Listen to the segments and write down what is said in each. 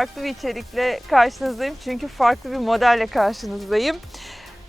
farklı bir içerikle karşınızdayım. Çünkü farklı bir modelle karşınızdayım.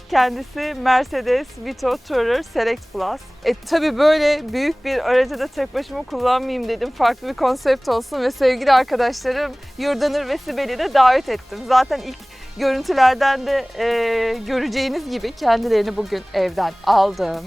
Kendisi Mercedes Vito Tourer Select Plus. E tabi böyle büyük bir aracı da tek başıma kullanmayayım dedim. Farklı bir konsept olsun ve sevgili arkadaşlarım Yurdanır ve Sibel'i de davet ettim. Zaten ilk görüntülerden de e, göreceğiniz gibi kendilerini bugün evden aldım.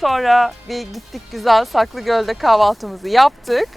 Sonra bir gittik güzel Saklıgöl'de kahvaltımızı yaptık.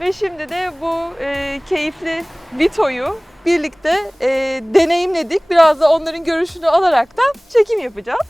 Ve şimdi de bu e, keyifli Vito'yu birlikte e, deneyimledik. Biraz da onların görüşünü alarak da çekim yapacağız.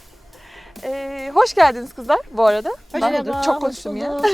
E, hoş geldiniz kızlar bu arada. Ben de çok konuştum ya.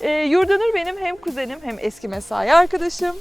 E, Yurdanur benim hem kuzenim hem eski mesai arkadaşım.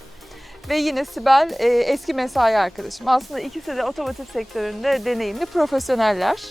Ve yine Sibel e, eski mesai arkadaşım. Aslında ikisi de otomotiv sektöründe deneyimli profesyoneller.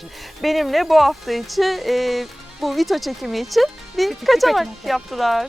Benimle bu hafta içi e, bu Vito çekimi için bir Küçük kaçamak yaptılar.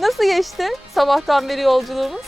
Nasıl geçti sabahtan beri yolculuğumuz?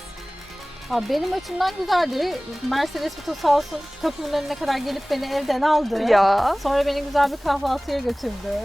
Ha, benim açımdan güzeldi. Mercedes Vito sağ olsun kapımın önüne kadar gelip beni evden aldı. Ya Sonra beni güzel bir kahvaltıya götürdü.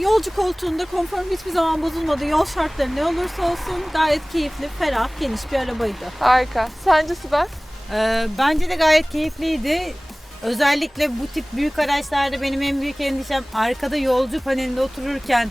Yolcu koltuğunda konforum hiçbir zaman bozulmadı. Yol şartları ne olursa olsun gayet keyifli, ferah, geniş bir arabaydı. harika. Sence Sibel? Ee, bence de gayet keyifliydi. Özellikle bu tip büyük araçlarda benim en büyük endişem arkada yolcu panelinde otururken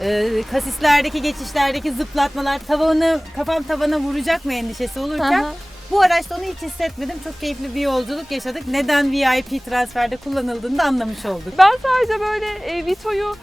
e, kasislerdeki geçişlerdeki zıplatmalar tavanı kafam tavana vuracak mı endişesi olurken hı. bu araçta onu hiç hissetmedim. Çok keyifli bir yolculuk yaşadık. Neden VIP transferde kullanıldığını da anlamış olduk. Ben sadece böyle e, Vito'yu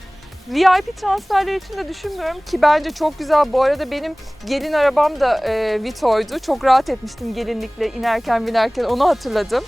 VIP transferler için de düşünmüyorum ki bence çok güzel. Bu arada benim gelin arabam da e, Vito'ydu. Çok rahat etmiştim gelinlikle inerken binerken onu hatırladım.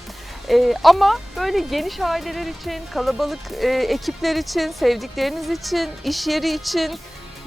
E, ama böyle geniş aileler için, kalabalık e, ekipler için, sevdikleriniz için, iş yeri için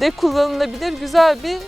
de kullanılabilir güzel bir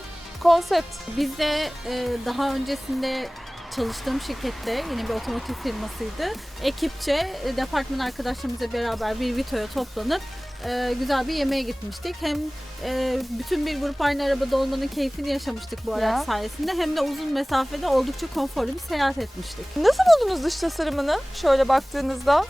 konsept. Biz de e, daha öncesinde çalıştığım şirkette yine bir otomotiv firmasıydı. Ekipçe e, departman arkadaşlarımızla beraber bir Vito'ya toplanıp e, güzel bir yemeğe gitmiştik. Hem e, bütün bir grup aynı arabada olmanın keyfini yaşamıştık bu araç Ya. sayesinde hem de uzun mesafede oldukça konforlu bir seyahat etmiştik. Nasıl buldunuz dış tasarımını şöyle baktığınızda?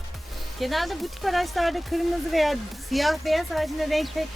Genelde bu tip araçlarda kırmızı veya siyah beyaz haricinde renk pek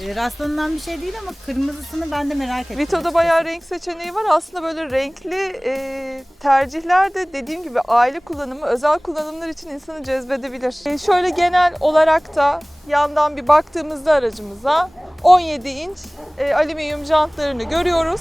e, rastlanılan bir şey değil ama kırmızısını ben de merak ettim. Vito'da bayağı renk seçeneği var. Aslında böyle renkli e, tercihler de dediğim gibi aile kullanımı, özel kullanımlar için insanı cezbedebilir. E, şöyle genel olarak da yandan bir baktığımızda aracımıza 17 inç e, alüminyum jantlarını görüyoruz.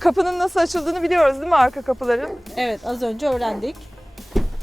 Kapının nasıl açıldığını biliyoruz değil mi arka kapıların? Evet az önce öğrendik.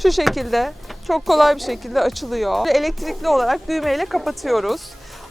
Şu şekilde çok kolay bir şekilde açılıyor. Elektrikli olarak düğmeyle kapatıyoruz.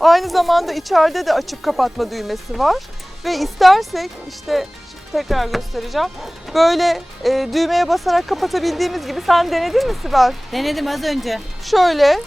Aynı zamanda içeride de açıp kapatma düğmesi var. Ve istersek işte tekrar göstereceğim. Böyle e, düğmeye basarak kapatabildiğimiz gibi sen denedin mi Sibel? Denedim az önce. Şöyle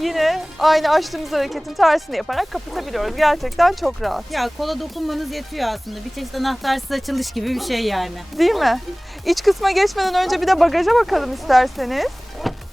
yine aynı açtığımız hareketin tersini yaparak kapatabiliyoruz. Gerçekten çok rahat. Ya kola dokunmanız yetiyor aslında. Bir çeşit anahtarsız açılış gibi bir şey yani. Değil mi? İç kısma geçmeden önce bir de bagaja bakalım isterseniz.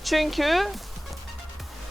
Çünkü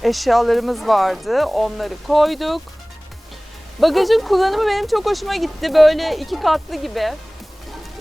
eşyalarımız vardı. Onları koyduk. Bagajın kullanımı benim çok hoşuma gitti. Böyle iki katlı gibi.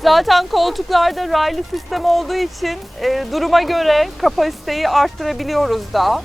Zaten koltuklarda raylı sistem olduğu için e, duruma göre kapasiteyi arttırabiliyoruz da.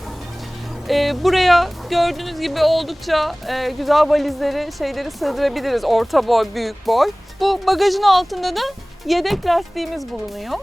E, buraya gördüğünüz gibi oldukça e, güzel valizleri, şeyleri sığdırabiliriz. Orta boy, büyük boy. Bu bagajın altında da yedek lastiğimiz bulunuyor.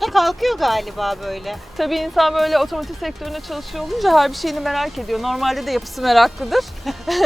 Da kalkıyor galiba böyle. Tabii insan böyle otomotiv sektöründe çalışıyor olunca her bir şeyini merak ediyor. Normalde de yapısı meraklıdır.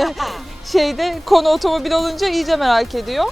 Şeyde konu otomobil olunca iyice merak ediyor.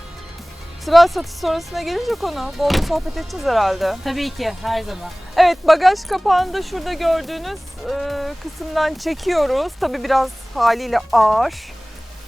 Sibel satış sonrasına gelince konu bol bir sohbet edeceğiz herhalde. Tabii ki her zaman. Evet bagaj kapağını da şurada gördüğünüz e, kısımdan çekiyoruz. Tabii biraz haliyle ağır.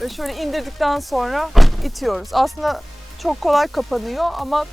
Ve şöyle indirdikten sonra itiyoruz. Aslında çok kolay kapanıyor ama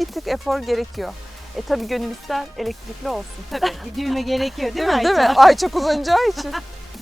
bir tık efor gerekiyor. E tabii gönül ister elektrikli olsun. Tabii düğme gerekiyor değil, mi? Değil mi? Ayça? Ayça kullanacağı için.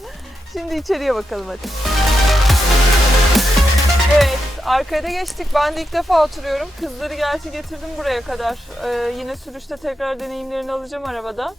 Şimdi içeriye bakalım hadi. Evet, arkaya da geçtik. Ben de ilk defa oturuyorum. Kızları gerçi getirdim buraya kadar. Ee, yine sürüşte tekrar deneyimlerini alacağım arabada.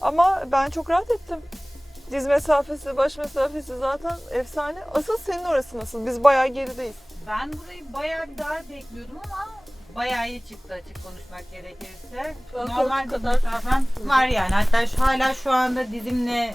Ama ben çok rahat ettim. Diz mesafesi, baş mesafesi zaten efsane. Asıl senin orası nasıl? Biz bayağı gerideyiz. Ben burayı bayağı bir dar bekliyordum ama bayağı iyi çıktı açık konuşmak gerekirse. Ben Normal kadar- mesafem var yani. Hatta şu, hala şu anda dizimle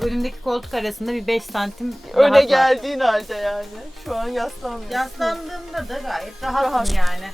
önümdeki koltuk arasında bir 5 santim Öne rahat var. geldiğin halde yani. Şu an yaslanmıyorsun. Yaslandığımda da gayet rahatım Rahat. yani.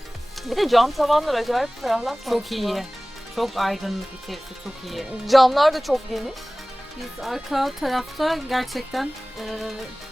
Bir de cam tavanlar acayip ferahlatmamış Çok mı? iyi. Çok aydınlık içerisi çok iyi. Camlar da çok geniş. Biz arka tarafta gerçekten e,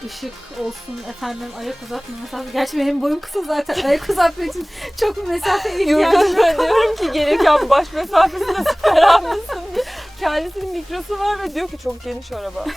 ışık olsun efendim ayak uzatma mesafesi. Gerçi benim boyum kısa zaten ayak uzatmak için çok bir mesafe ihtiyacım yok. Diyorum ki gelirken baş mesafesi nasıl ferahlasın diye. Kendisinin mikrosu var ve diyor ki çok geniş araba.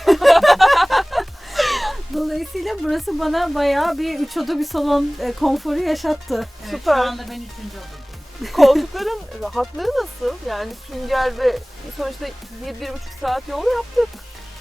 Dolayısıyla burası bana bayağı bir üç oda bir salon e, konforu yaşattı. Evet, Süper. Şu anda ben üçüncü odadayım. Koltukların rahatlığı nasıl? Yani sünger ve sonuçta bir, bir buçuk saat yol yaptık.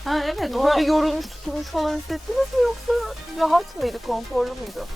Ha evet o Böyle yorulmuş tutulmuş falan hissettiniz mi yoksa rahat mıydı, konforlu muydu?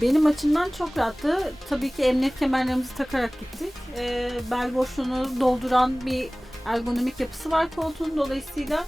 benim açımdan çok rahattı. Tabii ki emniyet kemerlerimizi takarak gittik. E, bel boşluğunu dolduran bir ergonomik yapısı var koltuğun dolayısıyla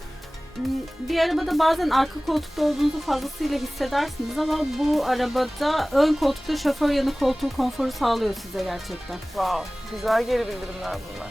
bir arabada bazen arka koltukta olduğunuzu fazlasıyla hissedersiniz ama bu arabada ön koltukta şoför yanı koltuğu konforu sağlıyor size gerçekten. Wow, güzel geri bildirimler bunlar.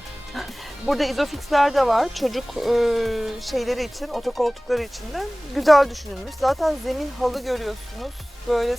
Burada izofixler de var. Çocuk e, şeyleri için, otokoltukları için de güzel düşünülmüş. Zaten zemin halı görüyorsunuz. Böyle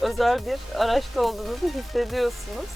özel bir araçta olduğunuzu hissediyorsunuz.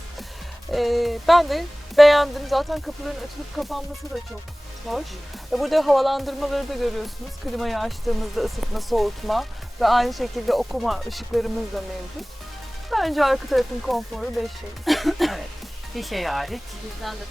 E, ben de beğendim. Zaten kapıların açılıp kapanması da çok hoş. E, burada havalandırmaları da görüyorsunuz. Klimayı açtığımızda ısıtma, soğutma ve aynı şekilde okuma ışıklarımız da mevcut. Bence arka tarafın konforu 5 şey. Evet. Bir şey hariç.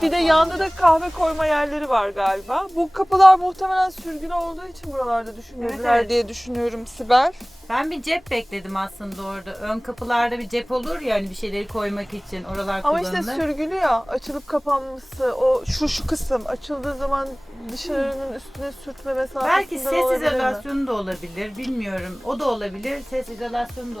Bir de yanda da kahve koyma yerleri var galiba. Bu kapılar muhtemelen sürgülü olduğu için buralarda düşünüldüler Evet, evet. diye düşünüyorum Sibel. Ben bir cep bekledim aslında orada. Ön kapılarda bir cep olur ya hani bir şeyleri koymak için oralar Ama kullanılır. işte sürgülü ya açılıp kapanması, o şu şu kısım açıldığı zaman dışarının üstüne sürtme mesafesinden Belki ses olabilir mi? izolasyonu da olabilir. Bilmiyorum. O da olabilir. Ses izolasyonu da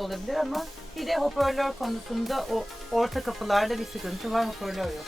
olabilir ama bir de hoparlör konusunda o orta kapılarda bir sıkıntı var. Hoparlör yok.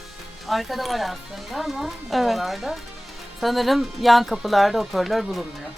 Arkada var aslında ama Evet. buralarda sanırım yan kapılarda hoparlör bulunmuyor.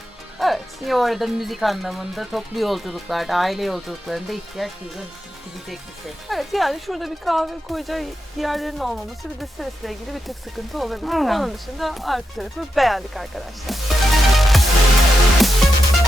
Evet. Bir orada müzik anlamında toplu yolculuklarda, aile yolculuklarında ihtiyaç duyulabilecek bir şey. Evet yani şurada bir kahve koyacağı yerlerin olmaması bir de sesle ilgili bir tık sıkıntı olabilir. Evet. Onun dışında arka tarafı beğendik arkadaşlar.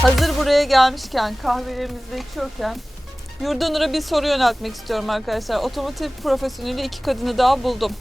Hazır buraya gelmişken kahvelerimizi de içiyorken Yurdanur'a bir soru yöneltmek istiyorum arkadaşlar. Otomotiv profesyoneli iki kadını daha buldum.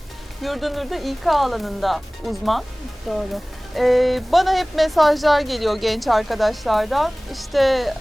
Yurdanur da İK alanında uzman. Doğru. Ee, bana hep mesajlar geliyor genç arkadaşlardan. İşte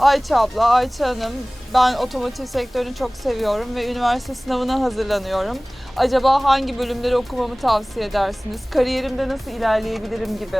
Ayça abla, Ayça Hanım ben otomotiv sektörünü çok seviyorum ve üniversite sınavına hazırlanıyorum. Acaba hangi bölümleri okumamı tavsiye edersiniz? Kariyerimde nasıl ilerleyebilirim gibi.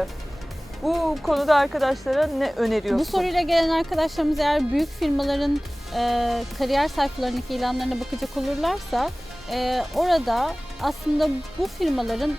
Bu konuda arkadaşlara ne öneriyorsun? Bu soruyla gelen arkadaşlarımız eğer büyük firmaların e, kariyer sayfalarındaki ilanlarına bakacak olurlarsa e, orada aslında bu firmaların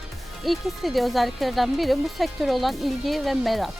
ilk istediği özelliklerden biri bu sektöre olan ilgi ve merak.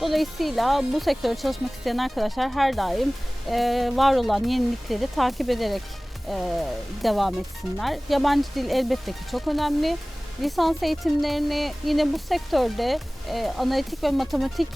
Dolayısıyla bu sektörde çalışmak isteyen arkadaşlar her daim e, var olan yenilikleri takip ederek e, devam etsinler. Yabancı dil elbette ki çok önemli. Lisans eğitimlerini yine bu sektörde e, analitik ve matematik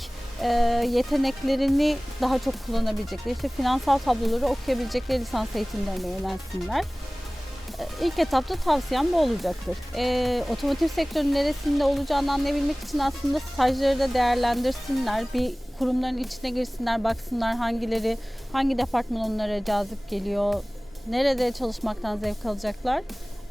e, yeteneklerini daha çok kullanabilecekleri, işte finansal tabloları okuyabilecekleri lisans eğitimlerine yönelsinler. E, İlk etapta tavsiyem bu olacaktır. E, otomotiv sektörünün neresinde olacağını anlayabilmek için aslında stajları da değerlendirsinler. Bir kurumların içine girsinler, baksınlar hangileri, hangi departman onlara cazip geliyor, nerede çalışmaktan zevk alacaklar.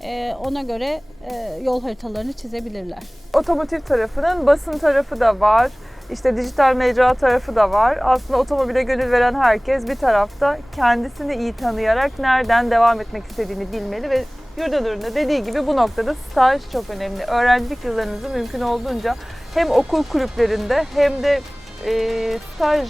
E, ona göre e, yol haritalarını çizebilirler. Otomotiv tarafının basın tarafı da var. İşte dijital mecra tarafı da var. Aslında otomobile gönül veren herkes bir tarafta kendisini iyi tanıyarak nereden devam etmek istediğini bilmeli ve Yurdanur'un da dediği gibi bu noktada staj çok önemli. Öğrencilik yıllarınızı mümkün olduğunca hem okul kulüplerinde hem de e, staj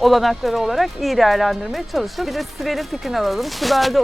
olanakları olarak iyi değerlendirmeye çalışın. Bir de Sibel'in fikrini alalım. Sibel'de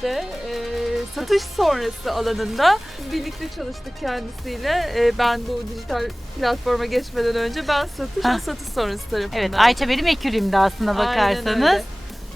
otomotivde e, satış sonrası alanında birlikte çalıştık kendisiyle. E, ben bu dijital platforma geçmeden önce ben satış ve satış sonrası tarafından. Evet Ayça benim ekürümde aslına Aynen bakarsanız. öyle.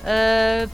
Ee,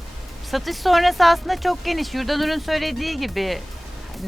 satış sonrası aslında çok geniş. Yurdanur'un söylediği gibi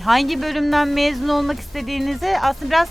hangi bölümden mezun olmak istediğinizi aslında biraz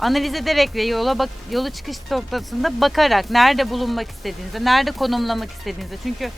analiz ederek ve yola bak yolu çıkış noktasında bakarak nerede bulunmak istediğinizde, nerede konumlamak istediğinizde. Çünkü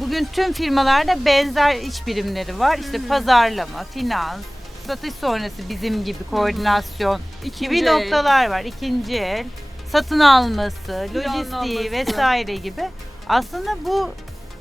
bugün tüm firmalarda benzer iş birimleri var. İşte pazarlama, finans, satış sonrası bizim gibi koordinasyon İkinci gibi el. noktalar var. İkinci el, satın alması, lojistiği vesaire gibi. Aslında bu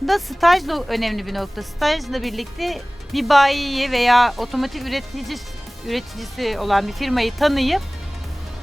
da staj da önemli bir nokta. Stajla birlikte bir bayiyi veya otomotiv üretici üreticisi olan bir firmayı tanıyıp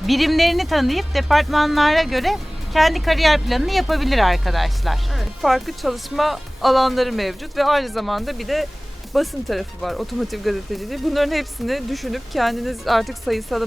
birimlerini tanıyıp departmanlara göre kendi kariyer planını yapabilir arkadaşlar. Farklı çalışma alanları mevcut ve aynı zamanda bir de basın tarafı var, otomotiv gazeteciliği. Bunların hepsini düşünüp kendiniz artık sayısal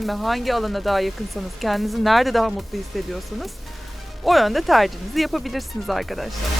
mi, hangi alana daha yakınsanız, kendinizi nerede daha mutlu hissediyorsanız o yönde tercihinizi yapabilirsiniz arkadaşlar.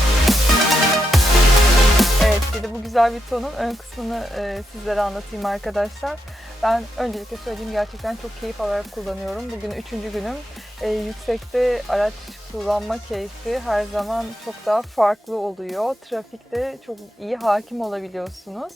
Evet, bir de bu güzel Vito'nun ön kısmını e, sizlere anlatayım arkadaşlar. Ben öncelikle söyleyeyim gerçekten çok keyif alarak kullanıyorum. Bugün üçüncü günüm. E, yüksekte araç kullanma keyfi her zaman çok daha farklı oluyor. Trafikte çok iyi hakim olabiliyorsunuz.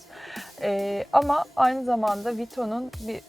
E, ama aynı zamanda Vito'nun bir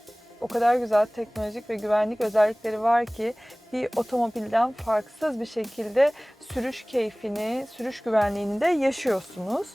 o kadar güzel teknolojik ve güvenlik özellikleri var ki bir otomobilden farksız bir şekilde sürüş keyfini, sürüş güvenliğini de yaşıyorsunuz.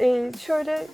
E, şöyle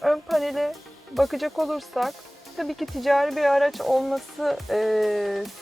ön panele bakacak olursak tabii ki ticari bir araç olması e,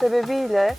sebebiyle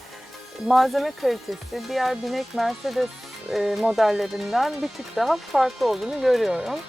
malzeme kalitesi diğer binek Mercedes e, modellerinden bir tık daha farklı olduğunu görüyorum.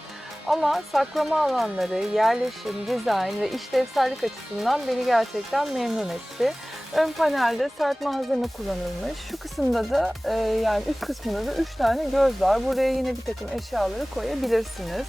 Ama saklama alanları, yerleşim, dizayn ve işlevsellik açısından beni gerçekten memnun etti. Ön panelde sert malzeme kullanılmış. Şu kısımda da e, yani üst kısmında da 3 tane göz var. Buraya yine bir takım eşyaları koyabilirsiniz.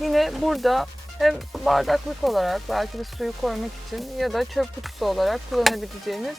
Yine burada hem bardaklık olarak belki de suyu koymak için ya da çöp kutusu olarak kullanabileceğiniz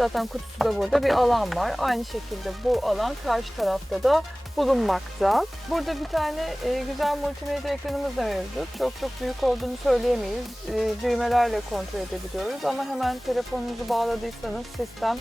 zaten kutusu da burada bir alan var. Aynı şekilde bu alan karşı tarafta da bulunmakta. Burada bir tane e, güzel multimedya ekranımız da mevcut. Çok çok büyük olduğunu söyleyemeyiz. E, düğmelerle kontrol edebiliyoruz ama hemen telefonunuzu bağladıysanız sistem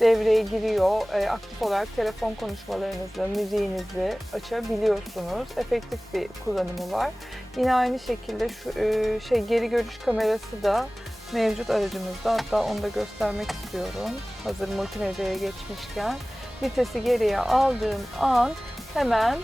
devreye giriyor. E, aktif olarak telefon konuşmalarınızı, müziğinizi açabiliyorsunuz. Efektif bir kullanımı var. Yine aynı şekilde şu e, şey geri görüş kamerası da mevcut aracımızda. Hatta onu da göstermek istiyorum. Hazır multimedyaya geçmişken. Vitesi geriye aldığım an hemen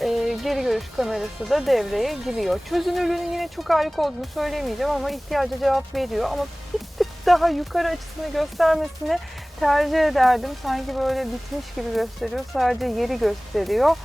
e, geri görüş kamerası da devreye giriyor. Çözünürlüğünün yine çok harika olduğunu söyleyemeyeceğim ama ihtiyaca cevap veriyor. Ama bir tık daha yukarı açısını göstermesini tercih ederdim. Sanki böyle bitmiş gibi gösteriyor. Sadece yeri gösteriyor.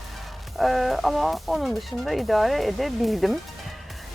E, ama onun dışında idare edebildim.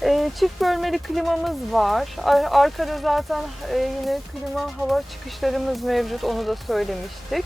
E, çift bölmeli klimamız var. Ar- Arkada zaten e, yine klima hava çıkışlarımız mevcut. Onu da söylemiştik.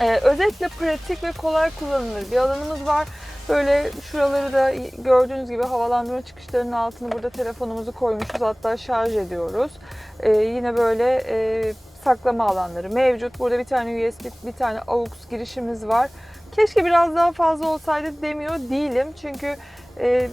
E, özetle pratik ve kolay kullanılır bir alanımız var. Böyle şuraları da gördüğünüz gibi havalandırma çıkışlarının altını burada telefonumuzu koymuşuz. Hatta şarj ediyoruz. E, yine böyle e, saklama alanları mevcut. Burada bir tane USB, bir tane AUX girişimiz var. Keşke biraz daha fazla olsaydı demiyor değilim. Çünkü e,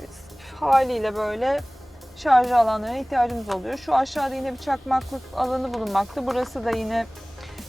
haliyle böyle şarj alanlarına ihtiyacımız oluyor. Şu aşağıda yine bir çakmaklık alanı bulunmakta. Burası da yine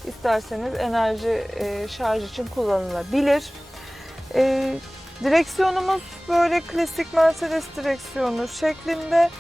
isterseniz enerji e, şarj için kullanılabilir. E, direksiyonumuz böyle klasik Mercedes direksiyonu şeklinde.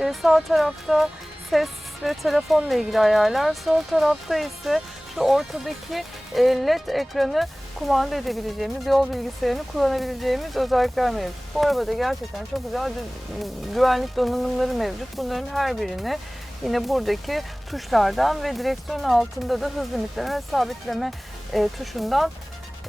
E, sağ tarafta ses ve telefonla ilgili ayarlar. Sol tarafta ise şu ortadaki e, LED ekranı kumanda edebileceğimiz, yol bilgisayarını kullanabileceğimiz özellikler mevcut. Bu arabada gerçekten çok güzel gü- güvenlik donanımları mevcut. Bunların her birini yine buradaki tuşlardan ve direksiyon altında da hız limitleme ve sabitleme e, tuşundan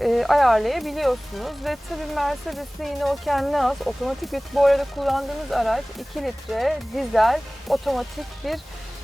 e, ayarlayabiliyorsunuz. Ve tabii Mercedes'in yine o kendine has otomatik vit- bu arada kullandığımız araç 2 litre dizel otomatik bir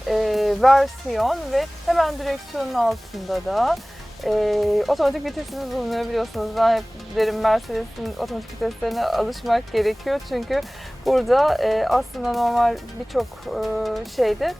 e, versiyon ve hemen direksiyonun altında da e, otomatik vitesimiz bulunuyor biliyorsunuz. Ben hep derim Mercedes'in otomatik viteslerine alışmak gerekiyor. Çünkü burada e, aslında normal birçok e, şeyde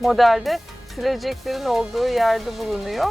modelde sileceklerin olduğu yerde bulunuyor.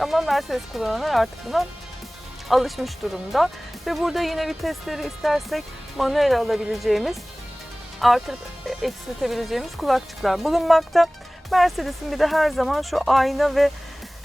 Ama Mercedes kullananlar artık buna alışmış durumda. Ve burada yine vitesleri istersek manuel alabileceğimiz, artırıp eksiltebileceğimiz kulakçıklar bulunmakta. Mercedes'in bir de her zaman şu ayna ve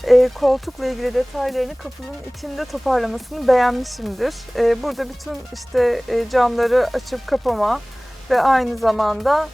e, koltukla ilgili detaylarını kapının içinde toparlamasını beğenmişimdir. E, burada bütün işte e, camları açıp kapama ve aynı zamanda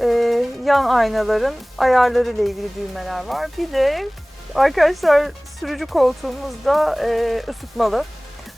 e, yan aynaların ayarları ile ilgili düğmeler var. Bir de arkadaşlar sürücü koltuğumuzda e, ısıtmalı.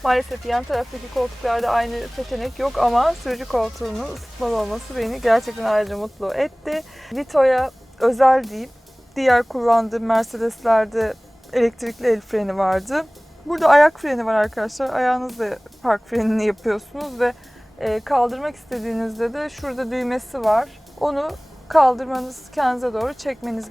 Maalesef yan taraftaki koltuklarda aynı seçenek yok ama sürücü koltuğunun ısıtmalı olması beni gerçekten ayrıca mutlu etti. Vito'ya özel deyip diğer kullandığım Mercedes'lerde elektrikli el freni vardı. Burada ayak freni var arkadaşlar. Ayağınızla park frenini yapıyorsunuz ve e, kaldırmak istediğinizde de şurada düğmesi var. Onu kaldırmanız, kendinize doğru çekmeniz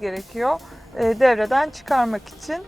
gerekiyor. e, devreden çıkarmak için.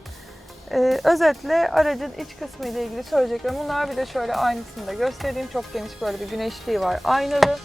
E, özetle aracın iç kısmı ile ilgili söyleyeceklerim bunlar. Bir de şöyle aynısını da göstereyim. Çok geniş böyle bir güneşliği var. Aynalı.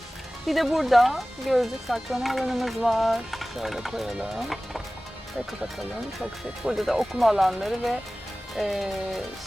Bir de burada gözlük saklama alanımız var. Şöyle koyalım ve kapatalım. Çok şık. Burada da okuma alanları ve e,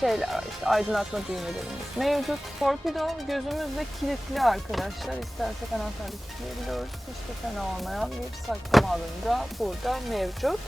şeyler, işte aydınlatma düğmelerimiz mevcut. Torpido gözümüzde kilitli arkadaşlar. İstersek anahtarla kilitleyebiliyoruz. Hiç de fena olmayan bir saklama alanı da burada mevcut.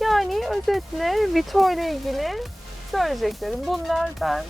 Yani özetle Vito ile ilgili söyleyeceklerim bunlar. Ben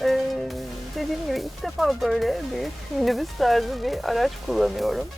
e, dediğim gibi ilk defa böyle büyük minibüs tarzı bir araç kullanıyorum.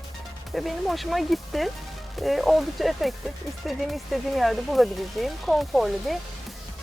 Ve benim hoşuma gitti. E, oldukça efektif, istediğimi istediğim yerde bulabileceğim konforlu bir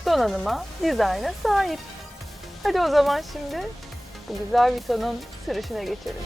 donanıma, dizayna sahip. Hadi o zaman şimdi bu güzel Vito'nun sürüşüne geçelim.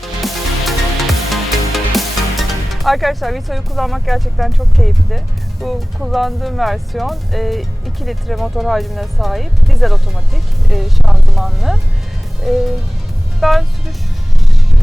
Arkadaşlar Vito'yu kullanmak gerçekten çok keyifli. Bu kullandığım versiyon e, 2 litre motor hacmine sahip dizel otomatik e, şanzımanlı. E, ben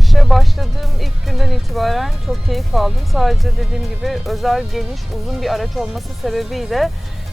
sürüşe başladığım ilk günden itibaren çok keyif aldım. Sadece dediğim gibi özel, geniş, uzun bir araç olması sebebiyle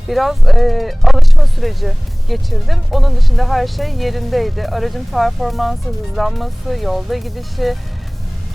biraz e, alışma süreci geçirdim. Onun dışında her şey yerindeydi. Aracın performansı, hızlanması, yolda gidişi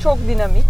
çok dinamik.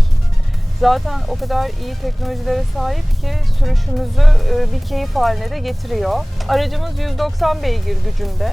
Zaten o kadar iyi teknolojilere sahip ki sürüşümüzü e, bir keyif haline de getiriyor. Aracımız 190 beygir gücünde.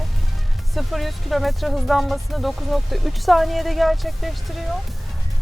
0-100 km hızlanmasını 9.3 saniyede gerçekleştiriyor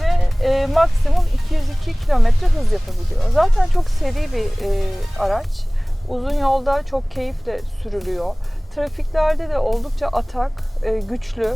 ve e, maksimum 202 km hız yapabiliyor. Zaten çok seri bir e, araç. Uzun yolda çok keyifle sürülüyor. Trafiklerde de oldukça atak, e, güçlü.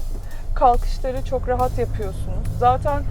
Kalkışları çok rahat yapıyorsunuz. Zaten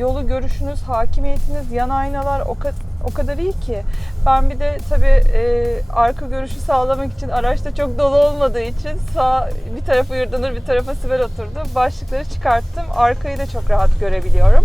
yolu görüşünüz, hakimiyetiniz, yan aynalar o, ka- o kadar iyi ki. Ben bir de tabii e, arka görüşü sağlamak için araçta çok dolu olmadığı için sağ bir tarafa yırdanır bir tarafa siber oturdu. Başlıkları çıkarttım. Arkayı da çok rahat görebiliyorum.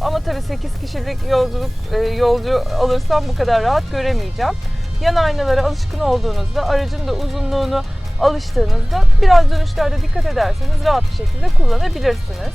Ama tabii 8 kişilik yolculuk e, yolcu alırsam bu kadar rahat göremeyeceğim. Yan aynalara alışkın olduğunuzda aracın da uzunluğunu alıştığınızda biraz dönüşlerde dikkat ederseniz rahat bir şekilde kullanabilirsiniz.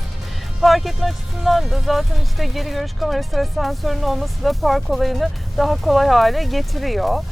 Park etme açısından da zaten işte geri görüş kamerası ve sensörün olması da park olayını daha kolay hale getiriyor.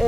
Ee,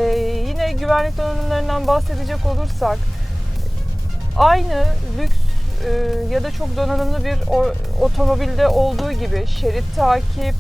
yine güvenlik donanımlarından bahsedecek olursak aynı lüks e, ya da çok donanımlı bir o- otomobilde olduğu gibi şerit takip,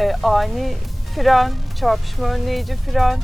e, ani fren, çarpışma önleyici fren,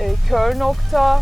e, kör nokta,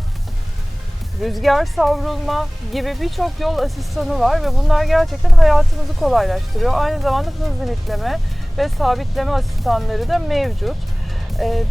rüzgar savrulma gibi birçok yol asistanı var ve bunlar gerçekten hayatımızı kolaylaştırıyor. Aynı zamanda hız limitleme ve sabitleme asistanları da mevcut. E,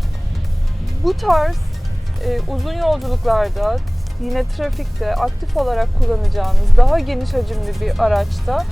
bu tarz e, uzun yolculuklarda yine trafikte aktif olarak kullanacağınız daha geniş hacimli bir araçta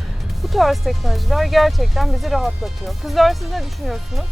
bu tarz teknolojiler gerçekten bizi rahatlatıyor. Kızlar siz ne düşünüyorsunuz?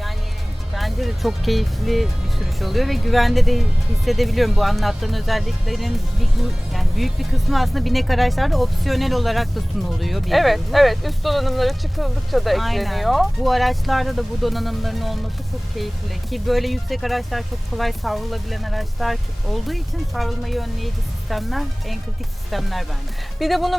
Yani bence de çok keyifli bir sürüş oluyor ve güvende de hissedebiliyorum bu anlattığın özelliklerin bir, yani büyük bir kısmı aslında binek araçlarda opsiyonel olarak da sunuluyor. Bir Evet, grubu. evet. Üst donanımları çıkıldıkça da ekleniyor. Aynen. Bu araçlarda da bu donanımların olması çok keyifli ki böyle yüksek araçlar çok kolay savrulabilen araçlar olduğu için savrulmayı önleyici sistemler en kritik sistemler bence. Bir de bunu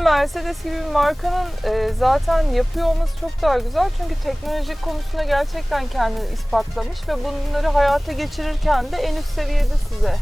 Mercedes gibi bir markanın e, zaten yapıyor olması çok daha güzel. Çünkü teknoloji konusunda gerçekten kendini ispatlamış ve bunları hayata geçirirken de en üst seviyede size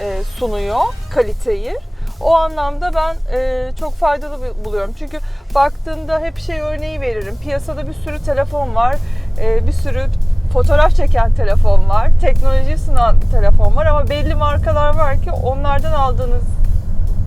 e, sunuyor kaliteyi. O anlamda ben e, çok faydalı bu- buluyorum. Çünkü baktığında hep şey örneği veririm. Piyasada bir sürü telefon var, e, bir sürü fotoğraf çeken telefon var, teknoloji sunan telefon var ama belli markalar var ki onlardan aldığınız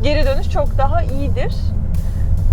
geri dönüş çok daha iyidir.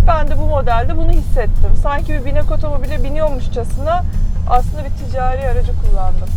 Ben de bu modelde bunu hissettim. Sanki bir binek otomobile biniyormuşçasına aslında bir ticari aracı kullandım.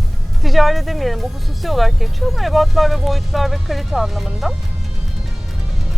Ticari demeyelim, bu hususi olarak geçiyor ama ebatlar ve boyutlar ve kalite anlamında.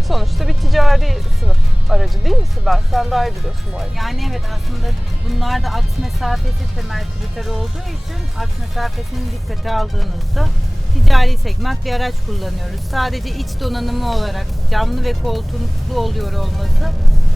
Sonuçta bir ticari sınıf aracı değil mi Sibel? Sen daha iyi biliyorsun bu aracı. Yani evet aslında bunlar da aks mesafesi temel kriter olduğu için aks mesafesini dikkate aldığınızda ticari segment bir araç kullanıyoruz. Sadece iç donanımı olarak camlı ve koltuklu oluyor olması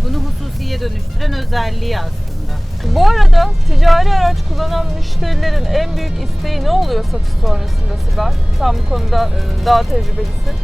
bunu hususiye dönüştüren özelliği aslında. Bu arada ticari araç kullanan müşterilerin en büyük isteği ne oluyor satış sonrasında Sibel? Sen bu konuda e, daha tecrübelisin.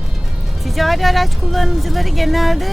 Ticari araç kullanıcıları genelde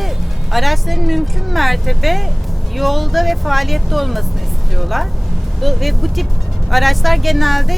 araçların mümkün mertebe yolda ve faaliyette olmasını istiyorlar. Ve bu tip araçlar genelde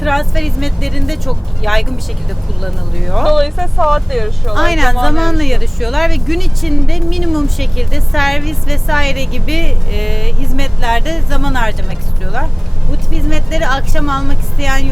transfer hizmetlerinde çok yaygın bir şekilde kullanılıyor. Dolayısıyla saatle yarışıyorlar. Aynen zamanla yarışıyorlar ve gün içinde minimum şekilde servis vesaire gibi e, hizmetlerde zaman harcamak istiyorlar. Bu tip hizmetleri akşam almak isteyen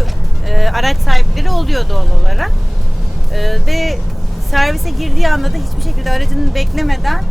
e, araç sahipleri oluyor doğal olarak. E, ve servise girdiği anda da hiçbir şekilde aracını beklemeden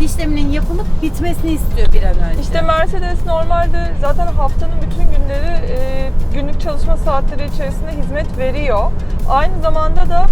işleminin yapılıp bitmesini istiyor bir an önce. İşte Mercedes normalde zaten haftanın bütün günleri e, günlük çalışma saatleri içerisinde hizmet veriyor. Aynı zamanda da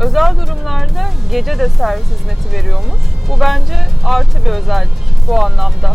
özel durumlarda gece de servis hizmeti veriyormuş. Bu bence artı bir özellik bu anlamda.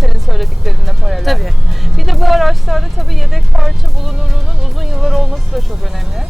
Senin söylediklerinle paralel. Tabii. Bir de bu araçlarda tabii yedek parça bulunurluğunun uzun yıllar olması da çok önemli.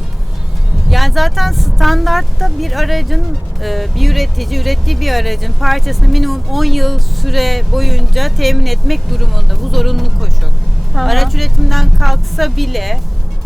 Yani zaten standartta bir aracın e, bir üretici ürettiği bir aracın parçasını minimum 10 yıl süre boyunca temin etmek durumunda. Bu zorunlu koşul. Hı. Araç üretiminden kalksa bile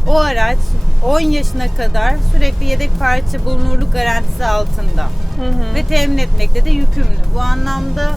o araç 10 yaşına kadar sürekli yedek parça bulunurluk garantisi altında Hı hı. ve temin etmekte de yükümlü. Bu anlamda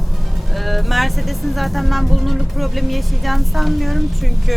e, Mercedes'in zaten ben bulunurluk problemi yaşayacağını sanmıyorum çünkü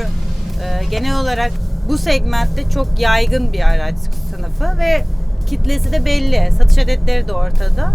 e, genel olarak bu segmentte çok yaygın bir araç sınıfı ve kitlesi de belli. Satış adetleri de ortada.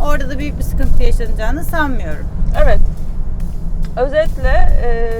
Orada da büyük bir sıkıntı yaşanacağını sanmıyorum. Evet. Özetle e,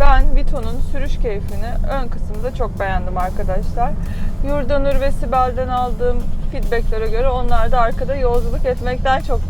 ben Vito'nun sürüş keyfini ön kısımda çok beğendim arkadaşlar. Yurdanur ve Sibel'den aldığım feedbacklere göre onlar da arkada yolculuk etmekten çok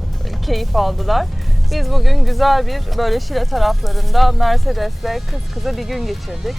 keyif aldılar. Biz bugün güzel bir böyle Şile taraflarında Mercedes'le kız kıza bir gün geçirdik.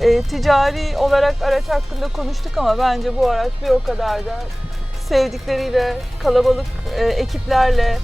E, ticari olarak araç hakkında konuştuk ama bence bu araç bir o kadar da sevdikleriyle, kalabalık e, ekiplerle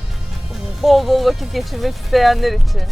bol bol vakit geçirmek isteyenler için,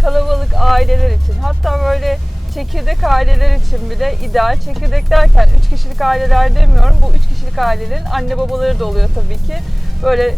kalabalık aileler için, hatta böyle çekirdek aileler için bile ideal. Çekirdek derken 3 kişilik aileler demiyorum. Bu 3 kişilik ailelerin anne babaları da oluyor tabii ki. Böyle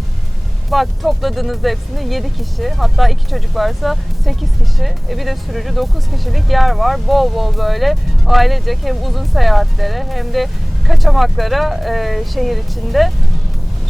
bak topladığınızda hepsinde 7 kişi, hatta 2 çocuk varsa 8 kişi, e bir de sürücü 9 kişilik yer var. Bol bol böyle ailecek hem uzun seyahatlere hem de kaçamaklara e, şehir içinde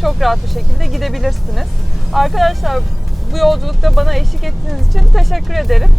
çok rahat bir şekilde gidebilirsiniz. Arkadaşlar bu yolculukta bana eşlik ettiğiniz için teşekkür ederim.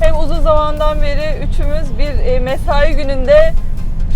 Hem uzun zamandan beri üçümüz bir e, mesai gününde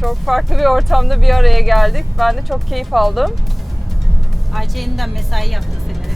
çok farklı bir ortamda bir araya geldik. Ben de çok keyif aldım. Ayça yeniden mesai yaptı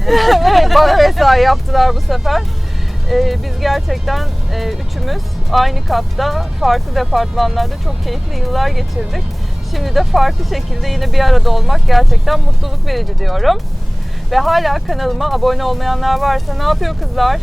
bana mesai yaptılar bu sefer. Ee, biz gerçekten e, üçümüz aynı katta farklı departmanlarda çok keyifli yıllar geçirdik. Şimdi de farklı şekilde yine bir arada olmak gerçekten mutluluk verici diyorum. Ve hala kanalıma abone olmayanlar varsa ne yapıyor kızlar?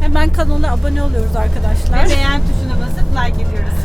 Hemen kanala abone oluyoruz arkadaşlar. ve beğen tuşuna basıp like ediyoruz.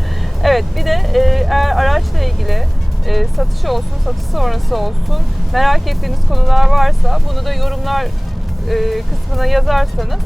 Evet bir de e, eğer araçla ilgili e, satışı olsun, satış sonrası olsun merak ettiğiniz konular varsa bunu da yorumlar e, kısmına yazarsanız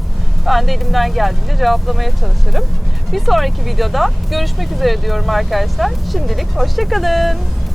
ben de elimden geldiğince cevaplamaya çalışırım. Bir sonraki videoda görüşmek üzere diyorum arkadaşlar. Şimdilik hoşçakalın.